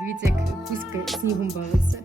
Дивіться, як кузька снігом бавиться.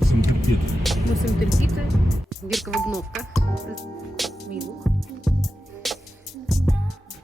Мусимо терпіти. Мусимо терпіти. Вірка в обновках. Мій лук.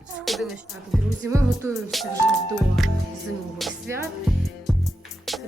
Сходили. Так, друзі, ми готуємося вже до зимових свят.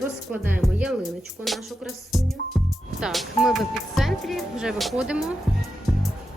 Розкладаємо ялиночку нашу красуню. Так, ми в епіцентрі, вже виходимо.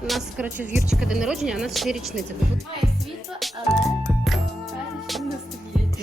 У нас, коротше, в Юрчика день народження, а у нас ще річниця.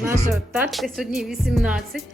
Наша татка сьогодні 18.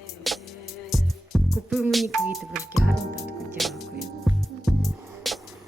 Купив мені квіти, великі гарні татку, дякую.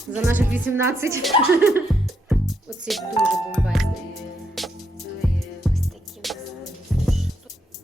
За наших 18. Оці дуже бомбезні. Ось такі.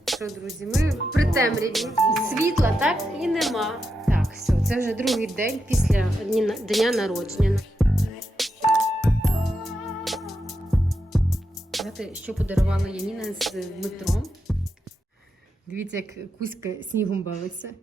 Що, друзі, ми при темряві. Світла так і нема. Так, все, це вже другий день після дня народження. Знаєте, що подарувала Яніна з Дмитром? Дивіться, як кузька снігом бавиться.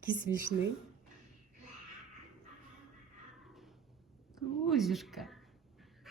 Такий смішний. Кузюшка.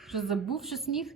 Що забув, що сніг?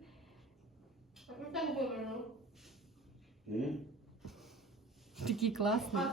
Такий класний.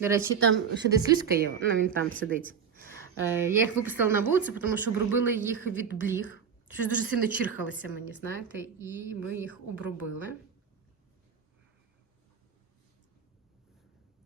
До речі, там ще десь Люська є, ну він там сидить. Е, я їх випустила на вулицю, тому що обробили їх від бліг. Щось дуже сильно чірхалося мені, знаєте, і ми їх обробили.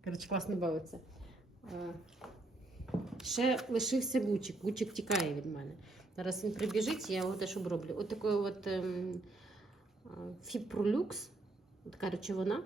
Коротше, класно бавиться. Е, ще лишився Гучик. Гучик тікає від мене. Зараз він прибіжить, я його теж оброблю. От такою от ем, е, Фіпролюкс, така речовина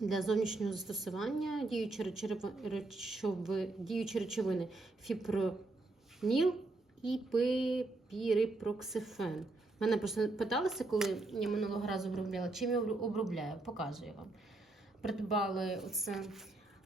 для зовнішнього застосування діючі, речови, речови, діючі речовини фіпроніл і піпірипроксифен. Мене просто питалися, коли я минулого разу обробляла, чим я обробляю, показую вам. Придбали оце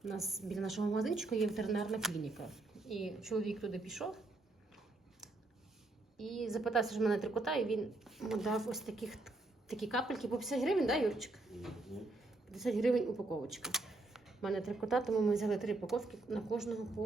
у нас біля нашого магазинчика є ветеринарна клініка. І чоловік туди пішов і запитався, що в мене трикота, і він дав ось таких, такі капельки по 50 гривень, да, Юрчик? 50 гривень упаковочка. У мене три кота, тому ми взяли три упаковки на кожного по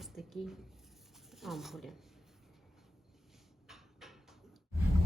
ось такій ампулі.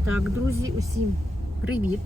Так, друзі, усім привіт.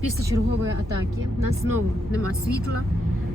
Після чергової атаки у нас знову нема світла,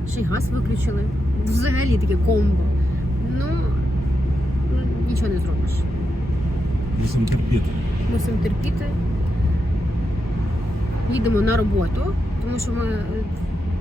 ще й газ виключили. Взагалі таке комбо. Ну, нічого не зробиш. Мусимо терпіти. мусимо терпіти. Їдемо на роботу, тому що ми,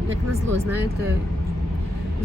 як на зло, знаєте,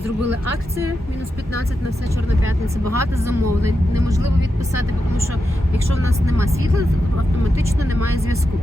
зробили акцію мінус 15 на все Чорна п'ятниця, багато замовлень. Неможливо відписати, тому що якщо в нас немає світла, то автоматично немає зв'язку.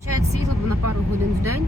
Включають світло на пару годин в день.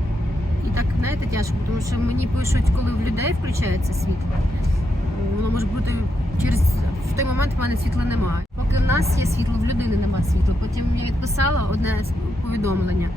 І так, знаєте, тяжко, тому що мені пишуть, коли в людей включається світло. Воно може бути через в той момент в мене світла немає. Поки в нас є світло, в людини немає світла. Потім я відписала одне повідомлення.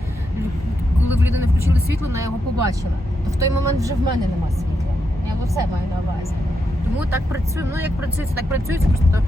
Коли в людини включили світло, вона його побачила. То в той момент вже в мене немає світла. Я все маю на увазі. Тому так працює. Ну як працюється, так працюється. Просто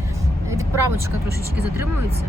відправочка трошечки затримується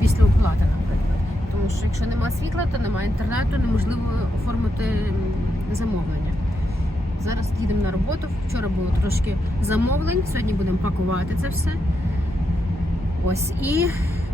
після оплати, наприклад. Тому що якщо немає світла, то немає інтернету, неможливо оформити замовлення. Зараз їдемо на роботу. Вчора було трошки замовлень, сьогодні будемо пакувати це все. Ось і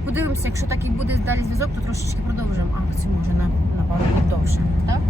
подивимося, якщо так і буде далі зв'язок, то трошечки продовжимо акцію, може на, на пару довше. Так?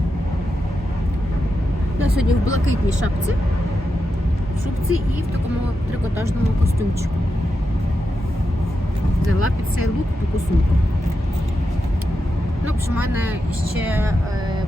Я сьогодні в блакитній шапці, в шубці і в такому трикотажному костюмчику. Взяла під цей лук таку сумку. Ну, в мене ще е,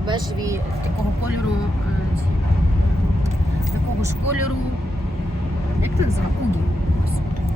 бежеві такого кольору, е, ж кольору. Як це називає? Угі.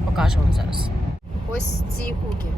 Покажу вам зараз. Ось ці угі.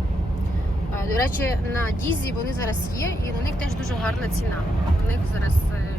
Е, До речі, на Дізі вони зараз є, і на них теж дуже гарна ціна. У них зараз е,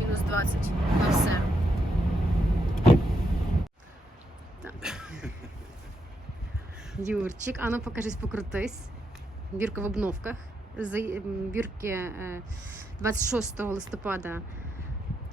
мінус 20 Барсер. Юрчик, а ну покажись, покрутись. Бірка в обновках. Бірки е, 26 листопада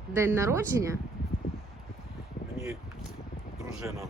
день народження. Дружина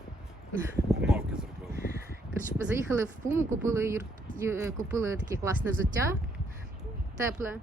обновки зробила. Коротше, заїхали в Пуму, купили, Юр... Ю- е, купили таке класне взуття тепле,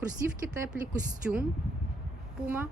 кросівки теплі, костюм Пума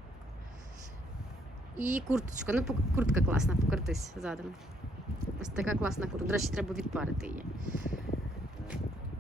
і курточка. Ну, пок- куртка класна, покрутись задом. Ось така класна куртка. До речі, треба відпарити її.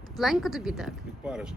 Тепленько тобі так. Підпариш.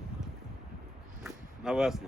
На весну.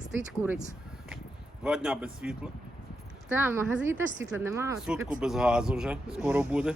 Стоїть куриць. Два дня без світла. Та, в магазині теж світла немає. Сутку без газу вже скоро буде.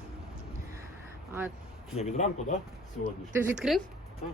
А, Ні, від ранку, так? Да? Сьогодні. ти відкрив? Так.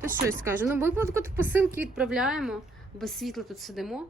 Та щось скажу. Ну, ми от посилки відправляємо, без світла тут сидимо.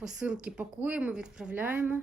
Посилки пакуємо, відправляємо.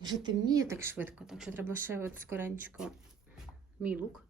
Вже темніє так швидко, так що треба ще от скоренько мій лук.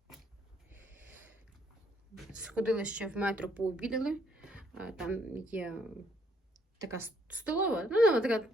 Сходили ще в метро, пообідали. Е, Там є така столова, ну, вона така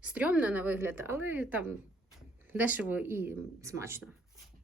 стрьомна на вигляд, але там дешево і смачно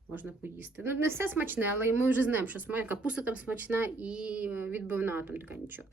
можна поїсти. Ну, не все смачне, але ми вже знаємо, що смак, капуста там смачна і відбивна там така нічого.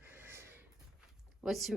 Ось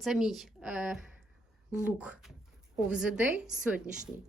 це мій е, лук of the day сьогоднішній.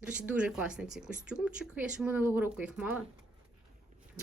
До речі, дуже класний цей костюмчик. Я ще минулого року їх мала.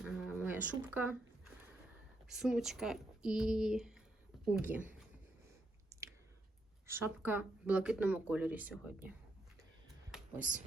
Е, моя шубка, сумочка і угі. Шапка в блакитному кольорі сьогодні. Ось.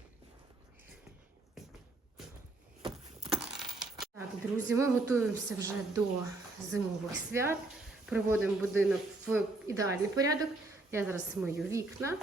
Так, друзі, ми готуємося вже до зимових свят. Приводимо будинок в ідеальний порядок. Я зараз мию вікна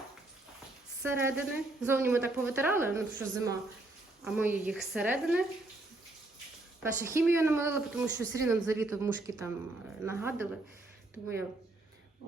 зсередини. Зовні ми так повитирали, ну, що зима, а мию їх зсередини. Перше хімію намалила, тому що все рівно за літо мушки там е, нагадали. Тому я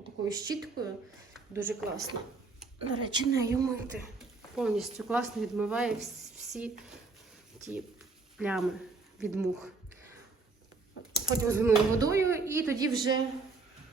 такою щіткою дуже класно. До речі, нею мити. Повністю класно відмиває всі ті плями від мух. Потім змию водою і тоді вже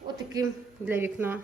отаким для вікна.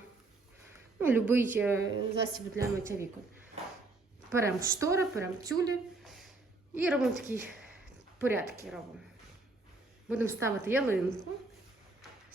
Ну, любий е, засіб для миття вікон. Беремо штори, беремо тюлі і робимо такі порядки. Робимо. Будемо ставити ялинку,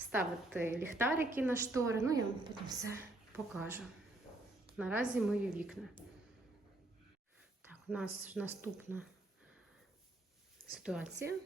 ставити ліхтарики на штори. Ну, я вам потім все покажу. Наразі мою вікна. Так, у нас наступна ситуація.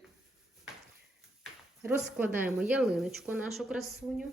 Розкладаємо ялиночку нашу красуню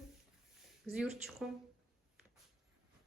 з Юрчиком.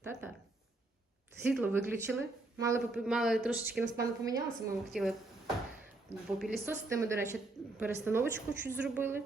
Та-та. Світло виключили. Мали, мали трошечки нас плани помінялися. Ми хотіли попілісосити. Ми, до речі, перестановочку чуть зробили.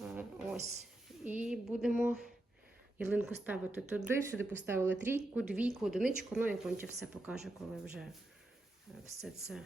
Е, Ось. І будемо ялинку ставити туди. Сюди поставили трійку, двійку, одиничку. Ну, я потім все покажу, коли вже е, все це.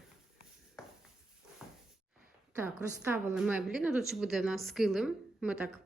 Так, розставили меблі. Ну, тут ще буде у нас килим. Ми так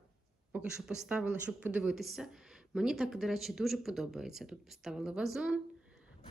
поки що поставили, щоб подивитися. Мені так, до речі, дуже подобається. Тут поставили вазон,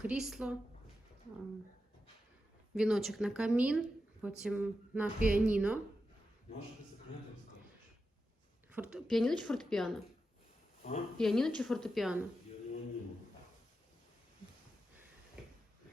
крісло, віночок на камін, потім на піаніно. Може, ти секрети розказуєш? Форт... Піаніно чи фортепіано? А? Піаніно чи фортепіано?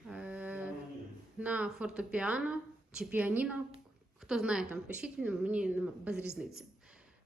Е, на фортепіано чи піаніно. Хто знає, там пишіть, ну, мені без різниці.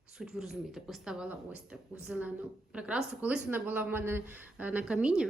Суть ви розумієте, поставила ось таку зелену прикрасу. Колись вона була в мене е, на каміні,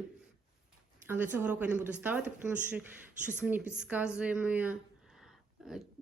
але цього року я не буду ставити, тому що щось мені підказує моє,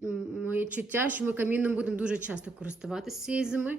е, моє чуття, що ми каміном будемо дуже часто користуватися цієї зими.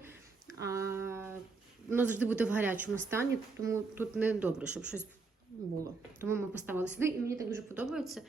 Воно завжди буде в гарячому стані, тому тут не добре, щоб щось було. Тому ми поставили сюди, і мені так дуже подобається.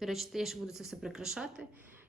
До речі, я ще буду це все прикрашати.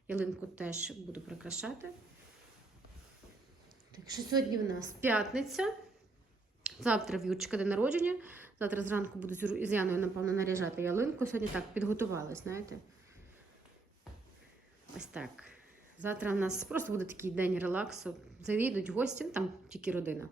Ялинку теж буду прикрашати. Так що сьогодні в нас п'ятниця. Завтра в Юрчика день народження. Завтра зранку буду з Яною, напевно, наряжати ялинку. Сьогодні так підготувалась, знаєте. Ось так. Завтра у нас просто буде такий день релаксу. Заїдуть гості, ну, там тільки родина.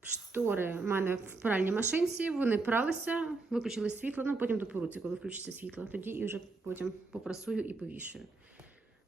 Штори в мене в пральній машинці, вони пралися, виключили світло, ну потім допоруться, коли включиться світло. Тоді і вже потім попрасую і повішую.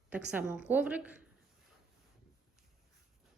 Так само коврик.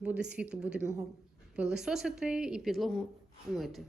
Буде світло, будемо його пилисосити і підлогу мити.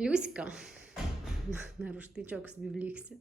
Люська на рушничок собі влігся.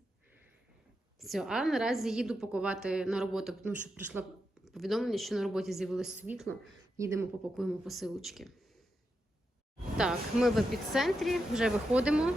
Все, а наразі їду пакувати на роботу, тому що прийшло повідомлення, що на роботі з'явилось світло. Їдемо, попакуємо посилочки. Так, ми в епіцентрі, вже виходимо.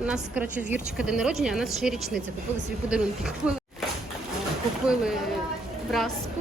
У нас, коротше, в Юрчика день народження, а у нас ще річниця. Купили собі подарунки. Купили, купили праску,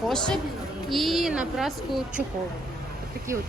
кошик і на праску чохол. такі от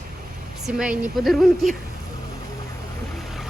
сімейні подарунки.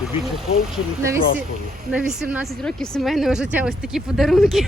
Тобі чехол чи На, вісі... на 18 років сімейного життя ось такі подарунки.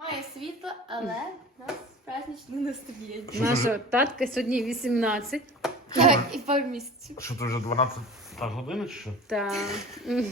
Має світло, але у нас праздничне настроєння. Нашого татка сьогодні 18. Так, і пару місяців. Що, то вже 12 година чи що? Та м,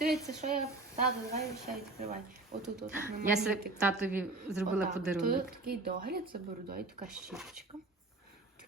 Дивіться, що я тато, давай ще відкривай. Отут, на я собі татові зробила Отак. подарунок. Тут такий догляд за бородою, така щіпочка.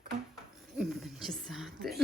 Така. Будемо чесати.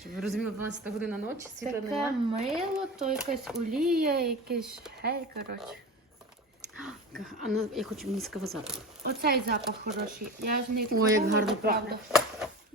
Щоб ви розуміли, 12 година ночі, світла Таке немає. мило, то якась олія, якийсь гель, коротше. А ну, я хочу мені сказати. Оцей запах хороший. Я ж не Ой, як гарно правда.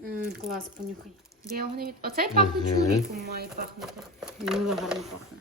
М, клас, понюхай. Я його не від... Оцей пахне Мгм. чоловіком має пахнути. Мило гарно пахне.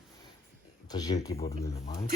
Та жінки бороди немає.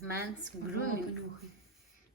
Менс, понюхай.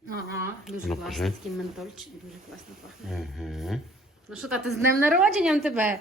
Ага, дуже Ну, класно, такий ментольчик, дуже класно пахне. Угу. Ну що, тати, з днем народженням тебе!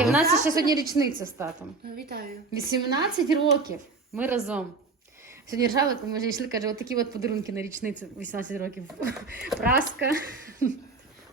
І в нас ще сьогодні річниця з татом. Ну, Вітаю. 18 років. Ми разом. Сьогодні ржали, коли ми вже йшли, каже, отакі от подарунки на річницю 18 років. Праска.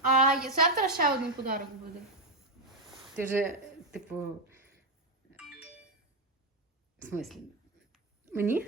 А завтра ще один подарок буде. Ти вже, типу. В смислі? Мені?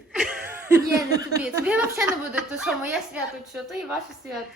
Ні, не тобі. Тобі взагалі не буде. То що, моє свято, чи що, то і ваше свято.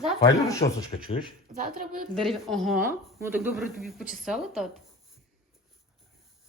Завтра, Файна розчосочка, чуєш? завтра буде. Дерев... Ага. Ну так добре тобі почесали, тат.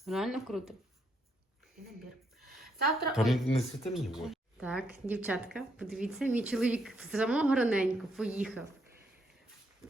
Реально круто. Набір. Завтра. Та не, не світи мені в очі. Так, дівчатка, подивіться, мій чоловік з самого раненько поїхав.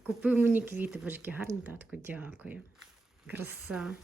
Купив мені квіти. Боже, які гарні татко, дякую. Краса.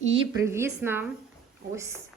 І привіз нам ось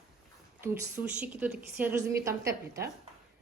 тут сушики. Тут якісь, я розумію, там теплі, так?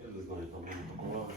Я не знаю, там вони пакували.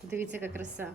Подивіться, яка краса.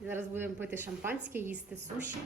Зараз будемо пити шампанське, їсти суші.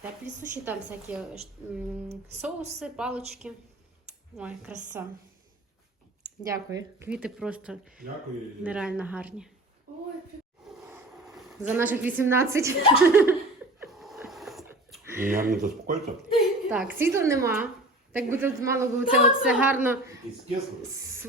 Теплі суші, там всякі соуси, палочки. Ой, краса. Дякую. Квіти просто Дякую. нереально гарні. Ой, За наших 18. Я не заспокоїться. Так, світла нема. Так би тут мало би це гарно. Якийсь кислий. с-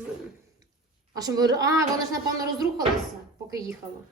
А що ми... А, вона ж напевно розрухалася, поки їхала.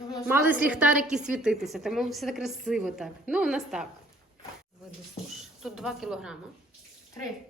ж Мали таке. ліхтарики світитися, тому все так красиво так. Ну, у нас так. Тут 2 кілограми. Три.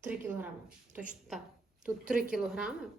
3 кілограми. Точно так. Тут 3 кілограми.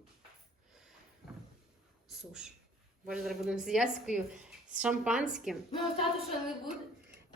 Суш. Боже, зараз будемо з яською, з шампанським. Ну, а тато ще не буде.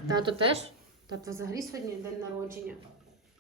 Тато теж. Тато взагалі сьогодні день народження.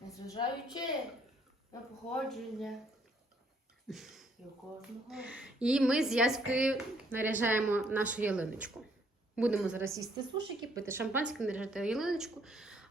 Незважаючи на походження. І ми з Яською наряжаємо нашу ялиночку. Будемо зараз їсти сушики, пити шампанське, наряжати ялиночку,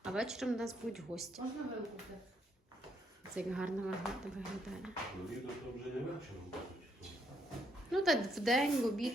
а вечором у нас будуть гості. Можна вилкати? Це як гарно виглядає. виглядає. Ну, відео то вже не вечором. будуть. Ну так в день, в обід.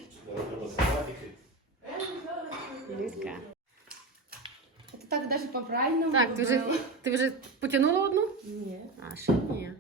Це так навіть по-правильному Так, ти вже, ти вже потягнула одну? Ні. А, ще ні.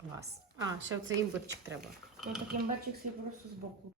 Клас. А, ще оцей імбирчик треба. Я таким бачик собі просто збоку.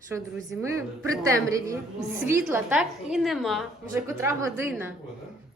Що, друзі, ми при темряві. Світла так і нема. Вже котра година.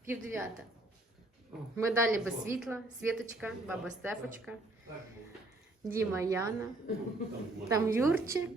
Пів дев'ята. Ми далі без світла. Світочка, баба Стефочка, Діма Яна, там Юрчик,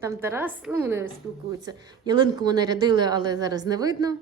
там Тарас. Ну, вони спілкуються. Ялинку ми нарядили, але зараз не видно.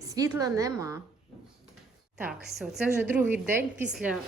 Світла нема. Так, все, це вже другий день після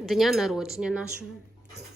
дня народження нашого.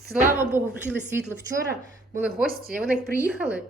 Слава Богу, включили світло. Вчора були гості. Вони як приїхали,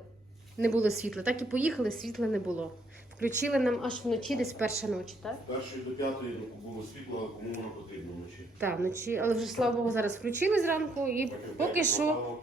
не було світла. Так і поїхали, світла не було. Включили нам аж вночі, десь перша ночі, так? Першої до п'ятої було світло, а кому воно потрібно вночі. Так, вночі, але вже слава Богу, зараз включили зранку і поки що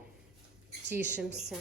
тішимося.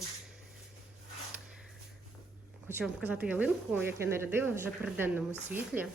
Хочу вам показати ялинку, як я нарядила вже при денному світлі.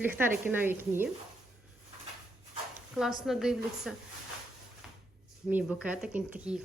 Ліхтарики на вікні. Класно дивляться. Мій букетик, він такий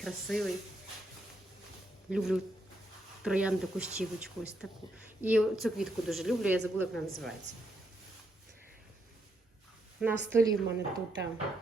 красивий. Люблю троянду кущівочку ось таку. І цю квітку дуже люблю, я забула, як вона називається. На столі в мене тут а,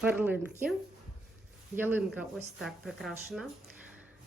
перлинки. Ялинка ось так прикрашена.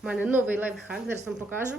У мене новий лайфхак, зараз вам покажу,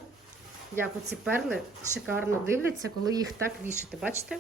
як оці перли шикарно дивляться, коли їх так вішати. Бачите?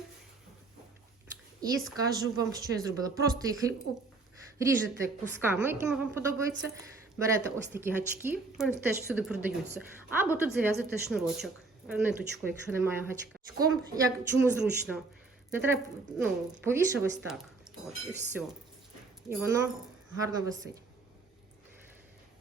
І скажу вам, що я зробила. Просто їх ріжете кусками, якими вам подобається. Берете ось такі гачки, вони теж всюди продаються. Або тут зав'язуєте шнурочок, ниточку, якщо немає гачка. Гачком, як чому зручно. Не треба, ну, повішав ось так. От, і все. І воно гарно висить.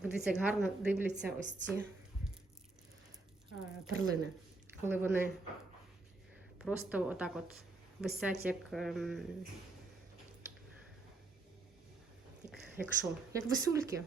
Подивіться, як гарно дивляться ось ці перлини, коли вони просто отак от висять, як, ем, як, як що? Як висульки.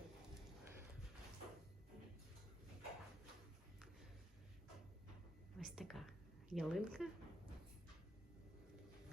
Ось така ялинка.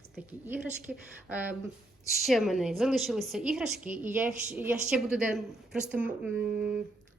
Ось такі іграшки. Ем, Ще в мене залишилися іграшки, і я, я ще буду де просто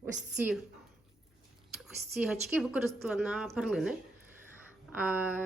ось ці, ці гачки використала на перлини. А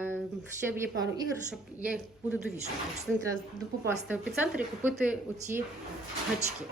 ще є пару іграшок, я їх буду довішувати. Якщо треба попасти в епіцентр і купити оці гачки.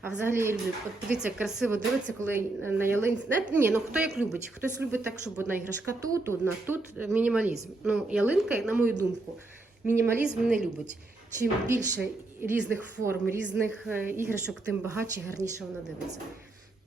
А взагалі я люблю. От подивіться, як красиво дивиться, коли на ялинці. Ні, ну хто як любить. Хтось любить так, щоб одна іграшка тут, одна тут. Мінімалізм. Ну, ялинка, на мою думку, мінімалізм не любить. Чим більше різних форм, різних е, іграшок, тим багатше гарніше вона дивиться.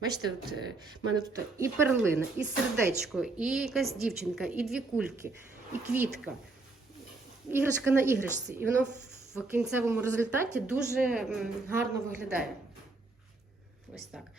Бачите, от е, в мене тут і перлина, і сердечко, і якась дівчинка, і дві кульки, і квітка. Іграшка на іграшці. І воно в кінцевому результаті дуже гарно виглядає. Ось так.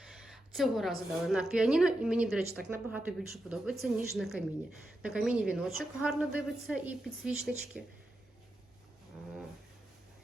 Цього разу дали на піаніно, і мені, до речі, так набагато більше подобається, ніж на каміні. На каміні віночок гарно дивиться і підсвічнички. Е,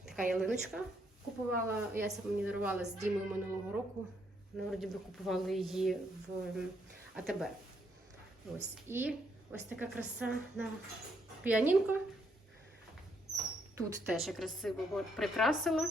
Така ялиночка купувала. Яся мені дарувала з Дімою минулого року. Ми вроді би купували її в АТБ. Ось. І ось така краса на піанінко. Тут теж я красиво прикрасила.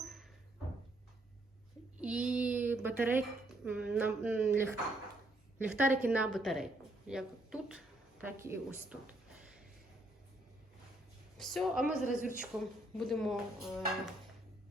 І батарей на ліх- ліхтарики на батарейку. Як тут, так і ось тут. Все, а ми зараз Юрчиком будемо е,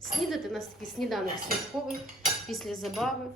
снідати. У нас такий сніданок святковий після забави.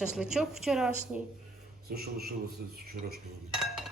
Шашличок вчорашній. Все, що лишилося з вчорашнього.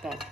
Так.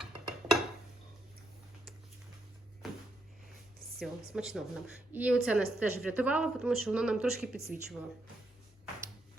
Все, смачного нам. І оце нас теж врятувало, тому що воно нам трошки підсвічувало.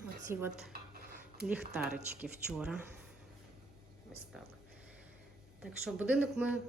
Оці от ліхтарички вчора. Ось так. Так що будинок ми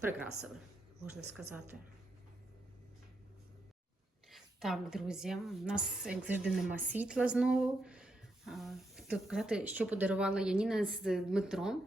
прикрасили, можна сказати. Так, друзі, у нас, як завжди, нема світла знову. Показати, що подарувала Яніна з Дмитром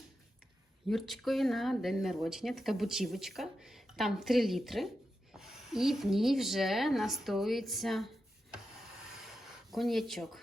Юрчикові на день народження. Така бутівочка. Там 3 літри. І в ній вже настоюється коньячок.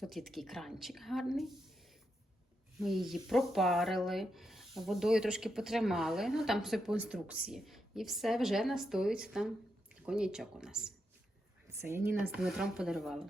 Тут є такий кранчик гарний. Ми її пропарили, водою трошки потримали. Ну там все по інструкції. І все вже настоюється там коньячок у нас. Це Яніна з Дмитром подарувала.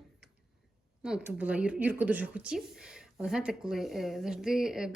Ну, то була Юр, Юрко дуже хотів, але знаєте, коли е, завжди е,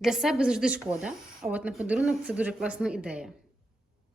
для себе завжди шкода, а от на подарунок це дуже класна ідея.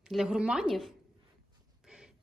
Для гурманів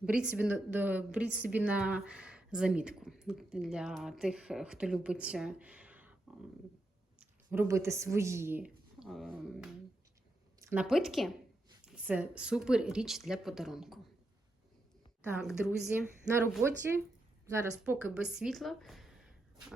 беріть собі, до, беріть собі на замітку. Для тих, е, хто любить робити свої напитки, це супер річ для подарунку. Так, друзі, на роботі. Зараз поки без світла.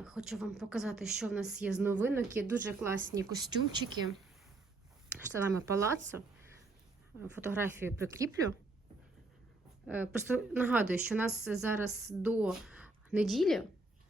Хочу вам показати, що в нас є з новинок. Є дуже класні костюмчики штанами палаццо. Е, Фотографію прикріплю. Е, Просто нагадую, що у нас зараз до неділі,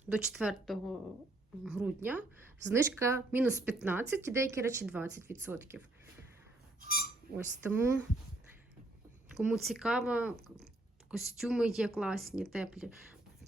до 4 грудня, знижка мінус 15 і деякі речі 20%. Ось тому, кому цікаво, костюми є класні, теплі.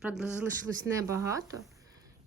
Правда, залишилось небагато.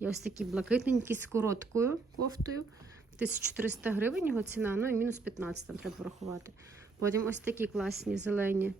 Є ось такі блакитненькі з короткою кофтою. 1300 гривень його ціна, ну і мінус 15 там треба порахувати. Потім ось такі класні зелені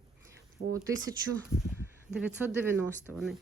по 1990 вони.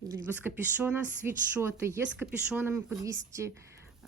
Йдуть без капішона світшоти. Є з капішонами по 200,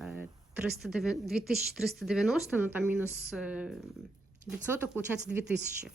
е, 309 2390, ну там мінус е, відсоток, виходить 2000.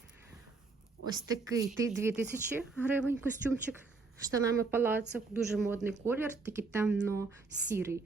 Ось такий ти 2000 гривень костюмчик штанами палацок. Дуже модний колір, такий темно-сірий.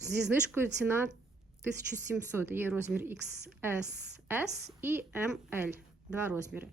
Зі знижкою ціна 1700. Є розмір XSS і ML. Два розміри.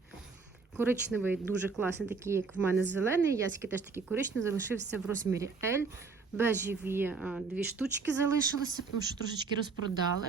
Коричневий дуже класний, такий, як в мене зелений. Яський теж такий коричневий, залишився в розмірі L. Бежеві дві штучки залишилися, тому що трошечки розпродали.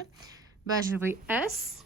Бежевий S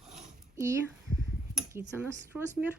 і який це у нас розмір?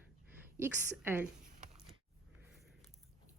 XL.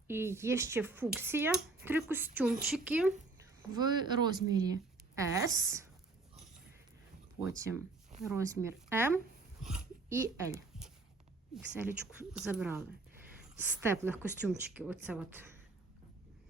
І є ще фуксія. Три костюмчики в розмірі S. Потім розмір M і L. XL забрали. З теплих костюмчиків. Оце от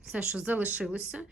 все, що залишилося.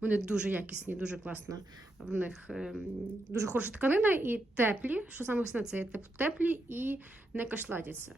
Вони дуже якісні, дуже класно. В них ем, дуже хороша тканина і теплі. Що саме основне, це є теп- теплі і не кашлатяться.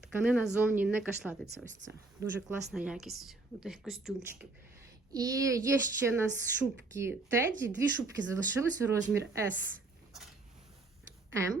Тканина зовні не кашлатиться. Ось це. Дуже класна якість у тих костюмчиків. І є ще у нас шубки Теді. Дві шубки залишились у розмір S. M.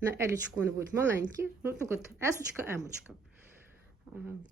На елічку вони будуть маленькі. Ну, так от есочка, емочка.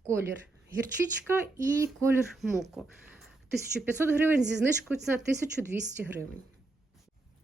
Колір гірчичка і колір моко. 1500 гривень зі знижкою ціна 1200 гривень.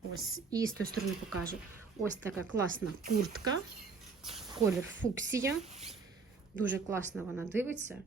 Ось, і з тої сторони покажу. Ось така класна куртка. Колір фуксія. Дуже класно вона дивиться.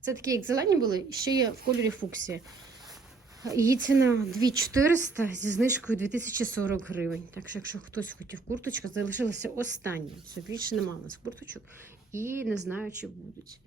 Це такі, як зелені були, ще є в кольорі фуксія. Її ціна 2400 зі знижкою 2040 гривень. Так що, якщо хтось хотів курточку, залишилося останнє. Все більше немає у нас курточок. І не знаю, чи будуть.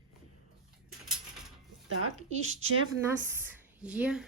Так, і ще в нас є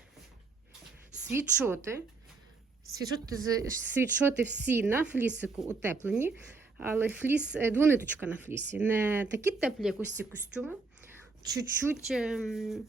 світшоти. Світшоти, світшоти всі на флісику утеплені, але фліс, е, двониточка на флісі. Не такі теплі, як ось ці костюми. Чуть-чуть ем,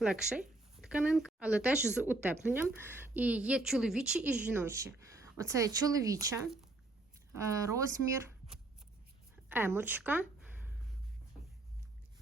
легший тканинка, але теж з утепленням. І є чоловічі і жіночі. Оце чоловіча, е, розмір емочка.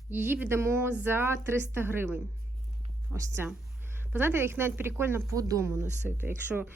Її віддамо за 300 гривень. Ось ця. Ви знаєте, їх навіть прикольно по дому носити. Якщо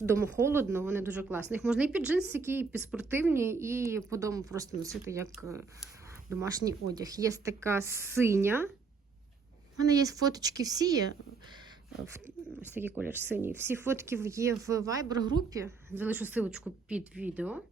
вдома холодно, вони дуже класні. Їх можна і під джинсики, і під спортивні, і по дому просто носити як е, домашній одяг. Є така синя. У мене є фоточки всі є. е, Ось такий колір синій. Всі фотки є в Viber групі. Залишу силочку під відео.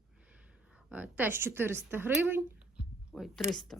Е, Теж 400 гривень. Ой, 300.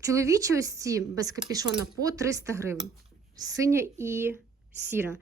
Чоловічі ось ці без капішона по 300 гривень. Синя і сіра.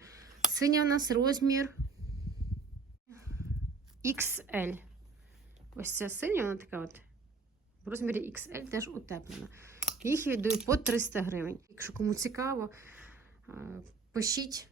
Синя у нас розмір XL. Ось ця синя, вона така от. В розмірі XL теж утеплена. Їх я віддаю по 300 гривень. Якщо кому цікаво, пишіть,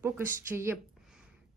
поки ще є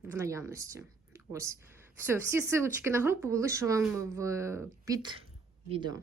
в наявності. Ось. Все, всі силочки на групу лишу вам в, під відео.